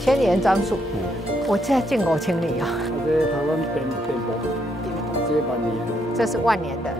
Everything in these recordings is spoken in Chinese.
千年樟树，我现在进五千里啊，这台湾变变薄，这万年，这是万年的，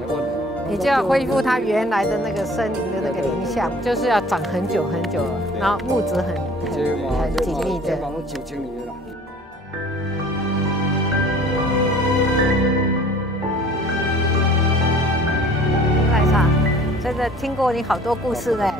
你就要恢复它原来的那个森林的那个林相，就是要长很久很久，然后木质很很很紧密的。九千年了。赖上，真的听过你好多故事呢。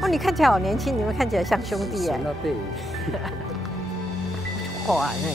哦，你看起来好年轻，你们看起来像兄弟耶。哇，那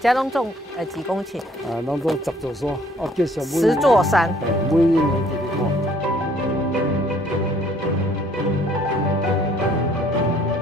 家中种呃几公顷？啊，拢种十座山，啊，叫上十座山。每一年给你看。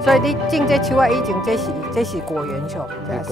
所以你种这树啊，以前这是这是果园树，这是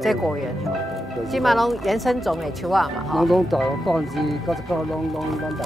这果园树，基本拢原生种的树啊嘛，哈。拢拢大百分之九十九拢拢拢大。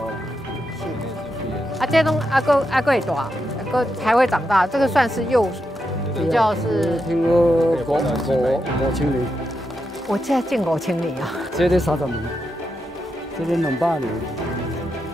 啊，这种阿哥阿哥也大，哥还会长大。这个算是幼，比较是。听说五五五千年。我现在进五千年啊。这个三十年，这个两百年，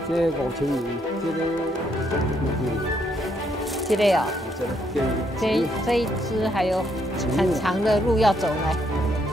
这个五千年，这个。这个啊。这这一支还有很长的路要走呢。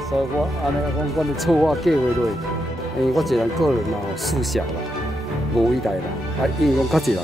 所以我安尼讲，我的厝我计划落，因为我一人个人嘛四小了，五一代了。啊，因为讲较济人，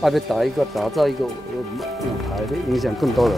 啊要打一个打造一个舞台，要影响更多人。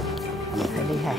很厉害。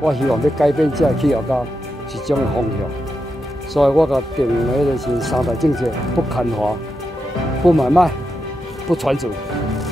我希望要改变这企业家一种的方向，所以我甲定的就是三大政策：不砍伐、不买卖、不传承。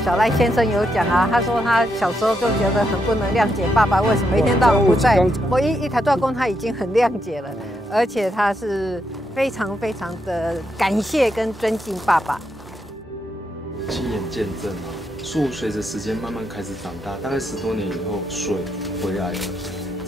小赖先生有讲啊，他说他小时候就觉得很不能谅解爸爸为什么一天到晚不在。我一一台做工，他已经很谅解了，而且他是。非常非常的感谢跟尊敬爸爸，亲眼见证啊，树随着时间慢慢开始长大，大概十多年以后，水回来了，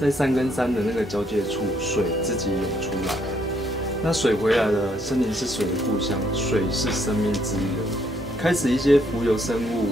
在山跟山的那个交界处，水自己涌出来。那水回来了，森林是水的故乡，水是生命之源，开始一些浮游生物，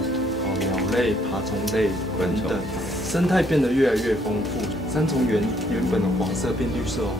哦，鸟类、爬虫类等等，生态变得越来越丰富。山从原原本的黄色变绿色哦。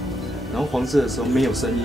然后黄色的时候没有声音，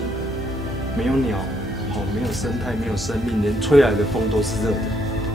没有鸟，好，没有生态，没有生命，连吹来的风都是热的。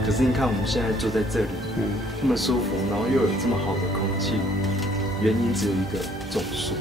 可是你看我们现在就在这里，嗯，这么舒服，然后又有这么好的空气，原因只有一个，种树。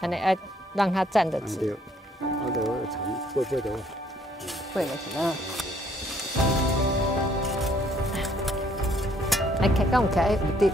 可能要让它站得直。好的，长会会的。会了，是吧？哎，开刚开有滴。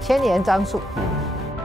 千年樟树，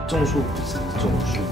种树不是种树，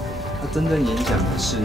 它真正影响的是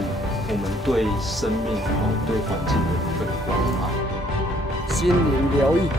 我们对生命、好对环境的一份关爱。心灵疗愈。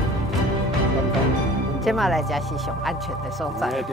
今嘛来家是上安全的所在。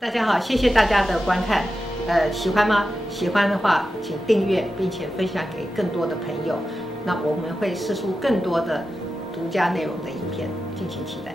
大家好，谢谢大家的观看，呃，喜欢吗？喜欢的话，请订阅，并且分享给更多的朋友。那我们会试出更多的独家内容的影片，敬请期待。